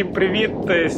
Всім привіт!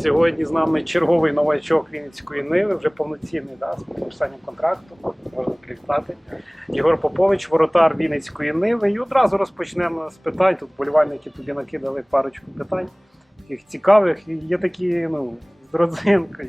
Сьогодні з нами черговий новачок Вінницької Ниви, вже повноцінний да, з підписанням контракту. Можна привітати. Єгор Попович, воротар Вінницької Ниви. І одразу розпочнемо з питань. Тут болівальники тобі накидали парочку питань, таких цікавих. І є такі, ну, з родзинкою.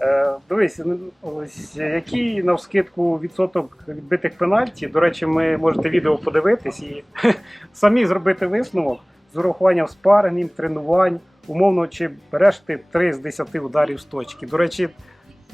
Е, дивись, ну, ось який навскидку відсоток відбитих пенальті. До речі, ми можете відео подивитись і самі зробити висновок з урахуванням спаренгів, тренувань. Умовно, чи береш ти 3 з 10 ударів з точки. До речі,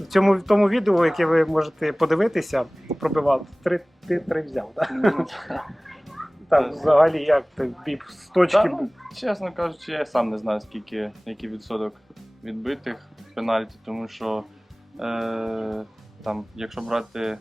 в цьому в тому відео, яке ви можете подивитися, пробивав, три, ти три взяв. Да? Так, взагалі, як ти бів з точки. Та, ну, чесно кажучи, я сам не знаю, скільки, який відсоток відбитих пенальті, тому що е, там, якщо брати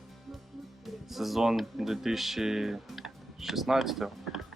сезон 2016,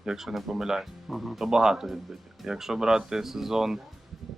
якщо не помиляюсь, Мгм. то багато відбитих. Якщо брати сезон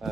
е,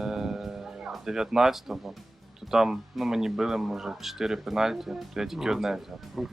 19-го, то там ну, мені били може 4 пенальті, то я тільки Мгм. одне взяв. Мгм.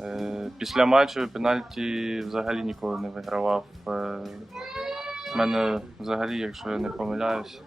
Е, Після матчу пенальті взагалі ніколи не вигравав. Е, У мене взагалі, якщо я не помиляюсь,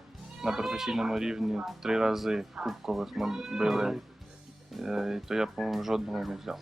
на професійному рівні три рази кубкових ми били, е, то я, по-моєму, жодного не взяв.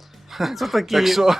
Це такий Так що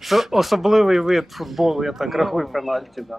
це особливий вид футболу, я так Ну. рахую пенальті. Да.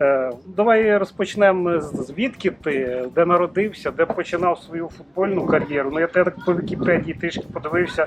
Е, давай розпочнемо з звідки ти, де народився, де починав свою футбольну кар'єру. Ну, я так по Вікіпедії трішки подивився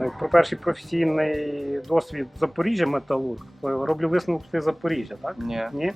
е, про перший професійний досвід Запоріжжя Металург. Е, Роблю висновок ти Запоріжжя, так? ні. Ні?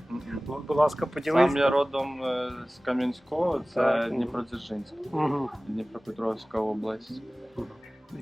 Ну, будь ласка. Сам я родом е, з Кам'янського, це Так. Дніпродзержинськ, Угу. Дніпропетровська область.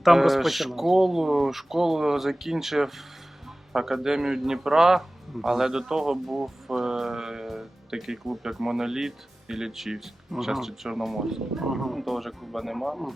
Там Е, розпочинав. школу, школу закінчив Академію Дніпра. Мгм. Але до того був е, такий клуб, як Моноліт і Лічівськ, Ага. час Чорноморськ. Ну, того вже клуба нема. Мгм.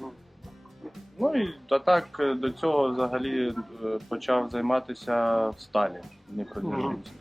Ну і та так е, до цього взагалі е, почав займатися в сталі Дніпродзержинській.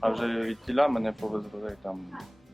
А вже від тіля мене повезли там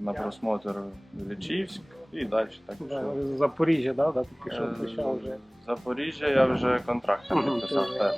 на просмотр в Лічівськ і далі. Так Да, пішов. Запоріжжя, да, да, ти пішов, Е, почав вже. Запоріжжя я вже контракт підписав вже-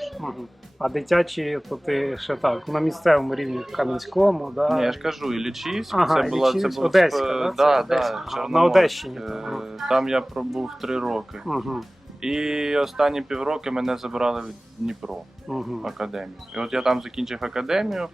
А дитячі, то ти ще так, на місцевому рівні в Кам'янському, да? Ні, я ж кажу, і Лічівськ, Ага, це була це Лічівськ, був Одеська, е, да? Це да, Одеська. да, Ага, Чорноморськ. на Одещині. Е, Там я пробув три роки. Угу. І останні півроки мене забрали в Дніпро Угу. академію. І от я там закінчив академію.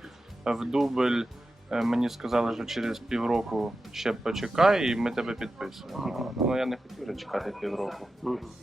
В дубль мені сказали, що через півроку ще почекай, і ми тебе підписуємо. Ну я не хотів вже чекати півроку.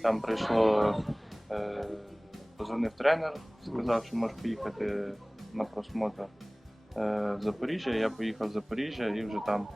Там прийшло, е, позвонив тренер, сказав, що можеш поїхати на просмотр е, в Запоріжжя. Я поїхав в Запоріжжя і вже там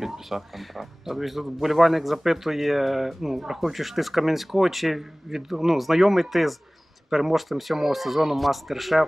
підписав контракт. Тобто тут вболівальник запитує, ну, враховуючи, що ти з Кам'янського, чи від, ну, знайомий ти з переможцем сьомого сезону Мастер-Шеф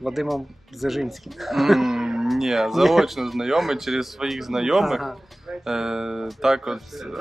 Вадимом Зежинським. М, Ні, заочно знайомий через своїх знайомих. Ага. Е, так от,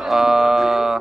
а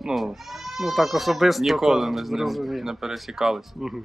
ну, Ну так особисто. ніколи то ми з ним зрозумів. не пересікалися. Мгм.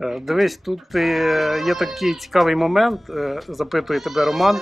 Е, Дивись, тут е, є такий цікавий момент, е, запитує тебе Роман.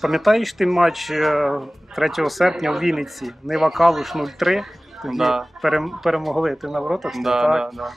Пам'ятаєш ти матч е, 3 серпня у Вінниці, Нива Калуш 0-3? Тоді Да. перем- перемогли ти на воротах? Да, так? да, да.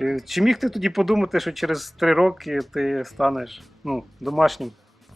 Е, Чи міг ти тоді подумати, що через 3 роки ти станеш ну, домашнім,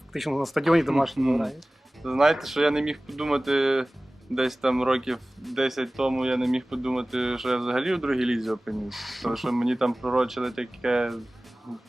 фактично на стадіоні домашнім граєш? Знаєте, що я не міг подумати десь там років 10 тому, я не міг подумати, що я взагалі у другій лізі опинюсь. Тому що мені там пророчили таке,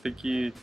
такі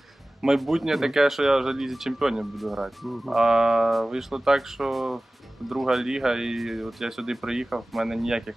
майбутнє таке, що я вже лізі чемпіонів буду грати. А вийшло так, що друга ліга, і от я сюди приїхав, в мене ніяких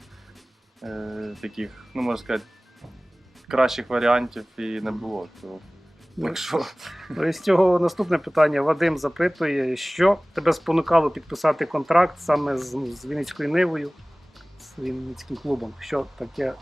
е, таких, ну можна сказати, кращих варіантів і не було. То, так що Ну, з цього наступне питання. Вадим запитує, що тебе спонукало підписати контракт саме з, з Вінницькою Нивою, з Вінницьким клубом. Що таке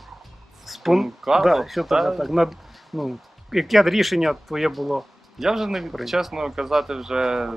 спон... Спонукало? Да, що тебе Та- так над... ну, яке рішення твоє було? я вже не чесно казати, вже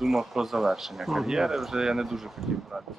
думав про завершення кар'єри, вже я не дуже хотів грати.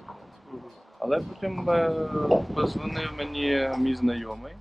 Але потім е, позвонив мені мій знайомий,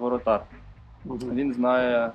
воротар. Мгм. Він знає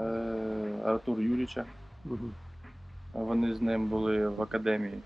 е, Артур Юріча. Мгм. Вони з ним були в академії.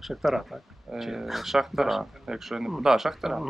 Шахтара, так? Е, Шахтара, якщо я не да, Шахтара.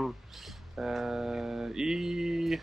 Е, і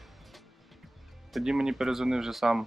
тоді мені перезвонив вже сам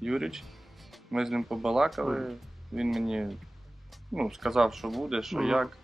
Юріч. Ми з ним побалакали. Він мені ну, сказав, що буде, що як.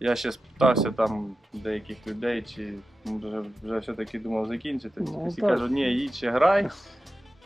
Я ще спитався там деяких людей, чи вже, вже все-таки думав закінчити. Ну, Всі так. кажуть, ні, їдь ще грай.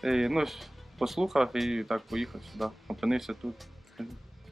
І, ну, послухав і так поїхав сюди. Опинився тут.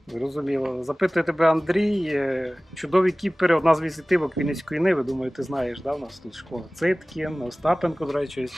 Зрозуміло. Запитую тебе, Андрій. е, Чудові кіпери, одна з візитивок Вінницької Ниви. Думаю, ти знаєш, да? У нас тут школа Циткін, Остапенко, до речі,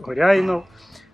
Горяйнов.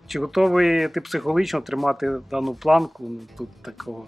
Чи готовий ти психологічно тримати дану планку? Ну, тут такого.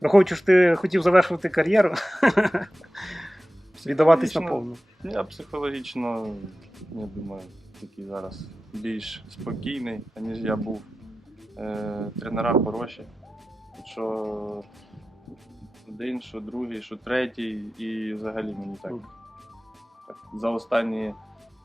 Враховуючи, що ти хотів завершувати кар'єру, віддаватись наповну. Я психологічно, я думаю, такий зараз більш спокійний, ніж я був. Е, тренера хороші. Що один, що другий, що третій, і взагалі мені так. Так за останні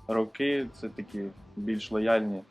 роки це такі більш лояльні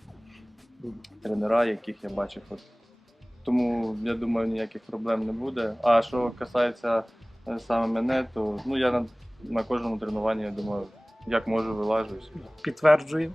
тренера, яких я бачив. От. Тому я думаю, ніяких проблем не буде. А що касається е, саме мене, то ну я на кожному тренуванні, я думаю, як можу, вилажуюсь. Підтверджую.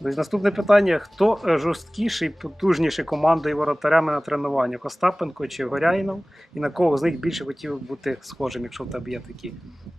Наступне питання: хто жорсткіший, потужніший командою воротарями на тренуваннях? Остапенко чи Горяйнов? І на кого з них більше хотів бути схожим, якщо в тебе є такі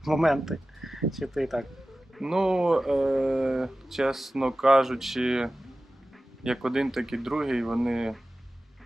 моменти? Чи ти так? Ну, е, чесно кажучи, як один, так і другий, вони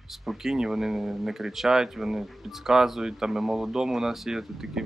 спокійні, вони не, кричать, вони підказують. Там і молодому у нас є тут такий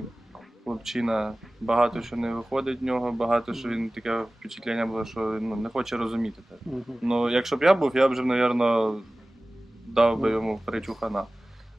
хлопчина, багато що не виходить в нього, багато що він таке впечатлення було, що ну, не хоче розуміти. Мгм. Ну, якщо б я був, я б вже, мабуть, дав би йому причухана.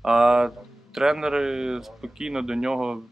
А тренери спокійно до нього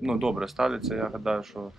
ну, добре ставляться. Я гадаю, що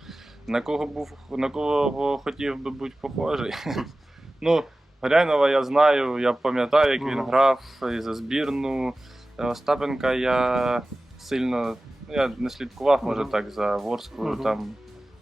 на кого був, на кого хотів би бути похожий. ну, Горяйнова я знаю, я пам'ятаю, як він грав і за збірну. Остапенка я сильно. Ну, Я не слідкував, може так, за Ворскою, Мгм. там,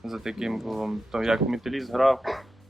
за таким клубом. То як Металіст грав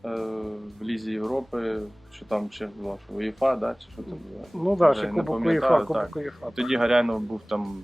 е, в Лізі Європи, що там ще було, що УЄФА, да, чи що там було. Ну так, ще не Кубок УЄФА. Кубок УЄФА. Тоді Гарянов був там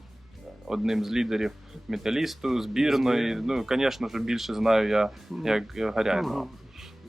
одним з лідерів металісту, збірної. Ну, звісно, що більше знаю я, як Гарянова. Мгм.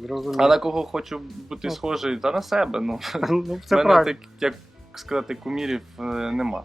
Зрозуміло. А на кого хочу бути Ну. схожий, та на себе. Ну, Ну, це мене так, як сказати, кумірів е, нема.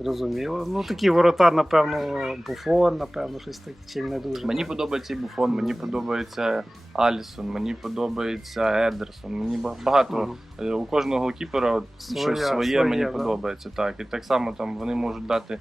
Зрозуміло. Ну такий воротар, напевно, буфон, напевно, щось таке, чи не дуже. Мені подобається і Буфон, мені подобається Алісон, мені подобається Едерсон. Мені ба- багато. Е, У кожного кіпера от Своя- щось своє, своє, мені да. подобається. Так. І так само там вони можуть дати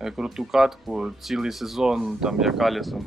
е, круту катку цілий сезон, там як Алісон.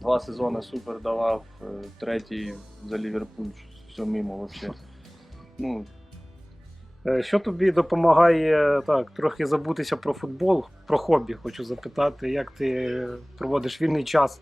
Два сезони супер давав, е, третій за Ліверпуль, все мимо взагалі. Ну, Що тобі допомагає так, трохи забутися про футбол, про хобі, хочу запитати, як ти проводиш вільний час,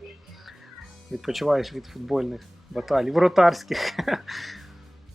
відпочиваєш від футбольних баталій, воротарських.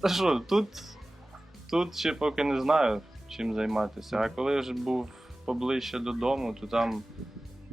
та що, тут, тут ще поки не знаю, чим займатися. А коли вже був поближче додому, то там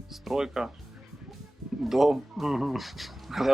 стройка, дом.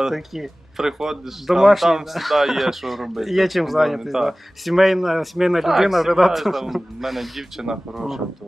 Такі. Приходиш, Домашній, там, там завжди є що робити. Є чим Ну, зайнятися. Да. Сімейна, сімейна Так, людина, сім'я, да, там, в мене дівчина хороша, то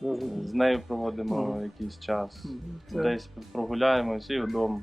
ми з нею проводимо якийсь час. Це- Десь прогуляємось і вдома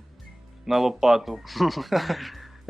на лопату.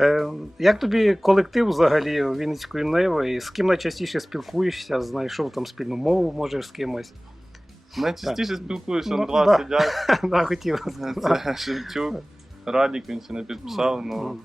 Е, Як тобі колектив взагалі Вінницької Ниви? І з ким найчастіше спілкуєшся? Знайшов там спільну мову, можеш з кимось? Найчастіше спілкуюся, Ну, два да. сидять. Да, хотів. Це Шевчук, Радік, він ще не підписав, ну Мгм.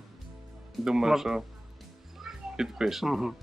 думаю, що підпише. Мгм.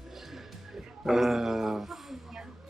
Е,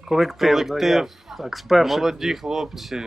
Колектив, колектив. Да, я, так, з перших. Молоді хлопці.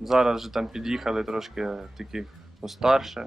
Зараз вже там під'їхали трошки таких постарше.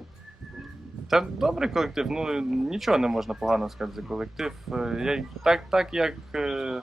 Та добрий колектив, ну нічого не можна погано сказати за колектив. Е, Я, так, так як е,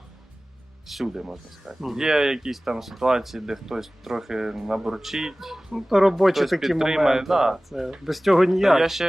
всюди можна сказати. Мгм. Є якісь там ситуації, де хтось трохи наборчить. Ну, то робочі Хтось такі підтримає, моменти. да. Це, без цього ніяк. Я ще,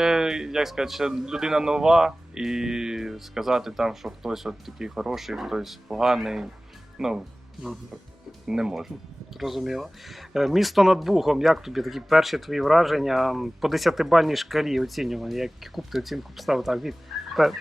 як сказати, ще людина нова, і сказати там, що хтось от такий хороший, хтось поганий, ну, Мгм. не можу. Зрозуміло. Е, Місто над Бугом, як тобі такі перші твої враження по 10-бальній шкалі оцінювання? Яку б ти оцінку поставив так, від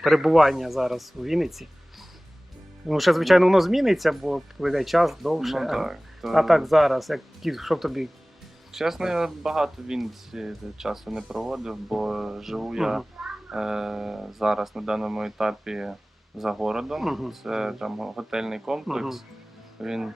перебування зараз у Вінниці? Ну, ще, звичайно, воно зміниться, бо пройде час довше. Ну, так, то- А так зараз, як, що тобі? Чесно, я багато в Вінниці часу не проводив, бо живу я е, зараз на даному етапі за городом. Це там готельний комплекс. Він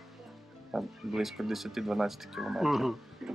там, близько 10-12 кілометрів. Угу.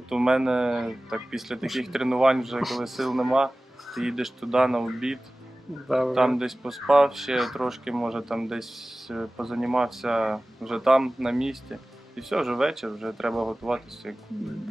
То в мене так після таких тренувань, вже коли сил нема, ти їдеш туди на обід, Да, там десь поспав ще трошки, може там десь е, позанімався вже там на місці. І все, вже вечір, вже треба готуватися як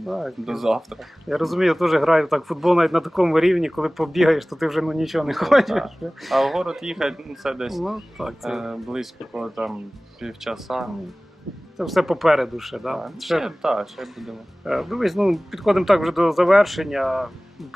так. до завтра. Я розумію, я теж граю так футбол навіть на такому рівні, коли побігаєш, то ти вже ну, нічого не хочеш. А в город їхати ну, це десь Ну, так, це, е, близько там півчаса. це все попереду ще, да? Так, Ще, ще, так, ще будемо. е, дивись, ну, підходимо так вже до завершення.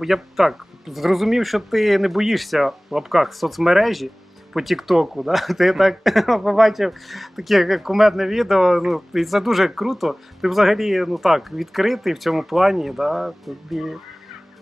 Я так зрозумів, що ти не боїшся в лапках соцмережі по Тіктоку. Да? Ти так побачив таке кумедне відео. Ну, і це дуже круто. Ти взагалі ну так, відкритий в цьому плані, да? тобі.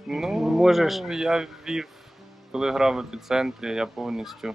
Ну, Можеш. я вів, коли грав в епіцентрі, я повністю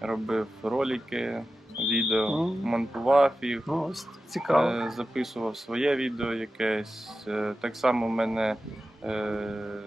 робив ролики, відео, Мгм. монтував їх, Ну, цікаво. е, записував своє відео якесь. Е, Так само в мене е,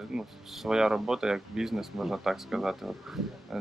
ну, своя робота, як бізнес, можна так сказати.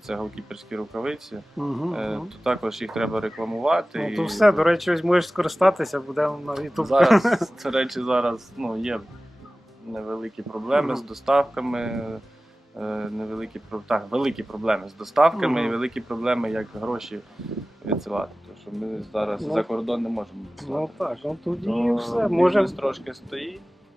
Це голкіперські рукавиці. Угу, То також їх треба рекламувати. Ну, і- то все, до речі, ось можеш скористатися, будемо на YouTube. Зараз, до речі, зараз ну, є невеликі проблеми Мгм. з доставками. Невеликі так, великі проблеми з доставками Мгм. і великі проблеми, як гроші відсилати. Тому що ми зараз Ну, за кордон не можемо Ну так, ну тоді То все. Може, трошки стоїть.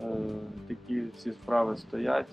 е, Такі всі справи стоять.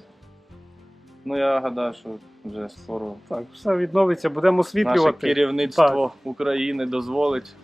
Ну я гадаю, що вже скоро так, все відновиться, будемо наше освітлювати. керівництво України дозволить.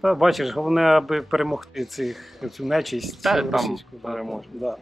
Та, бачиш, головне, аби перемогти цих, цю нечисть Та, російську. переможемо. Да.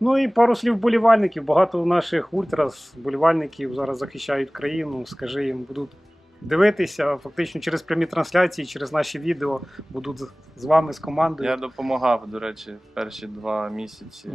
Ну і пару слів болівальників. Багато наших ультрас, болівальників зараз захищають країну. Скажи їм, будуть дивитися фактично через прямі трансляції, через наші відео будуть з- вами, з командою. Я допомагав, до речі, в перші два місяці.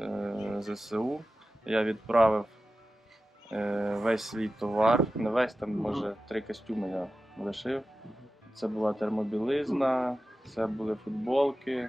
Е, ЗСУ. Я відправив е, весь свій товар. Не весь там, може, три костюми я лишив. Це була термобілизна, це були футболки,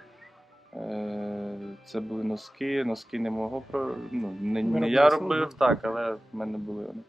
е, це були носки. Носки не мого про. Ну, не, не я робив так, але в мене були вони.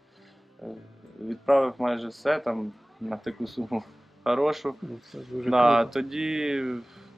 Відправив майже все там на таку суму хорошу. Ну, Це дуже Да, круто. тоді,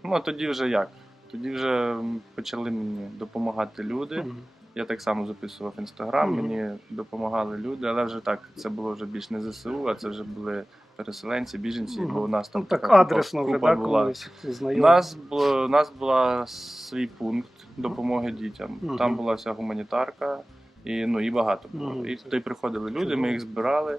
ну тоді вже як? Тоді вже почали мені допомагати люди. Мгм. Я так само записував інстаграм, Мгм. мені допомагали люди, але вже так, це було вже більш не ЗСУ, а це вже були переселенці, біженці, Мгм. бо у нас там Ну так така купа- адресно вже, купа да, була. колись У знайомі. нас було у нас була свій пункт допомоги дітям. Мгм. Там була вся гуманітарка, і ну і багато було. Мгм. І туди приходили люди, ми їх збирали.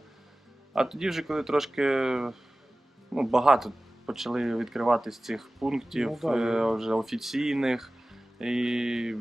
А тоді, вже коли трошки ну, багато почали відкриватись цих пунктів Ну, да, е, вже офіційних, і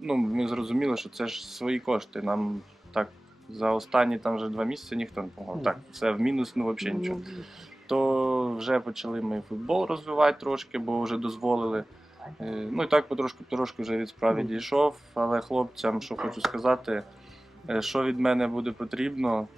ну, ми зрозуміли, що це ж свої кошти. Нам так за останні там вже два місяці ніхто не допомагав. Мгм. Так, це в мінус, ну взагалі нічого Ну, то вже почали ми футбол розвивати трошки, бо вже дозволили. Е, Ну і так потрошку потрошку вже від справи дійшов. Але хлопцям, що хочу сказати, е, що від мене буде потрібно,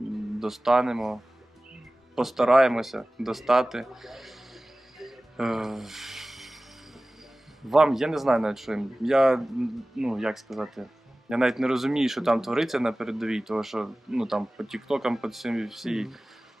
достанемо, постараємося достати. Е, Вам, я не знаю навіть що їм. Я, ну як сказати, я навіть не розумію, що там твориться на передовій, тому що ну там по тіктокам, по цим всій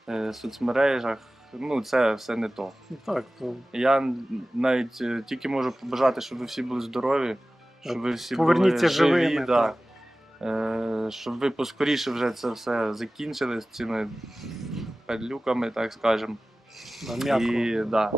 е, соцмережах. Ну, це все не то. ну, Так, то Я навіть е, тільки можу побажати, щоб ви всі були здорові, щоб ви всі Поверніться були живі, живими, да. так. Е, щоб ви поскоріше вже це все закінчили з цими падлюками, так скажемо. м'яко. І, да.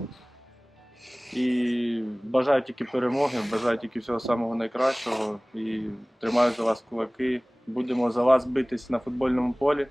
і бажаю тільки перемоги, бажаю тільки всього самого найкращого. І тримаю за вас кулаки. Будемо за вас битись на футбольному полі,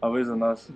а ви за нас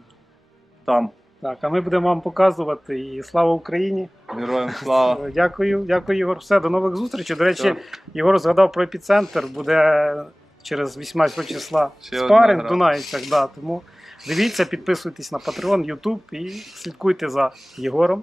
там. Так, а ми будемо вам показувати і слава Україні. Героям слава! Е, Дякую, дякую, Ігор. Все, до нових зустрічей. До речі, Все. Єгор згадав про епіцентр, буде через 18 числа Ще спаринг в Дунаївцях. Да, тому дивіться, підписуйтесь на Patreon, YouTube і слідкуйте за Єгором,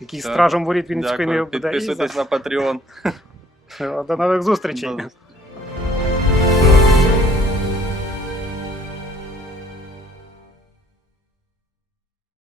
який Все. стражем воріт Вінницької не буде. І Підписуйтесь за- на Patreon. До нових зустрічей.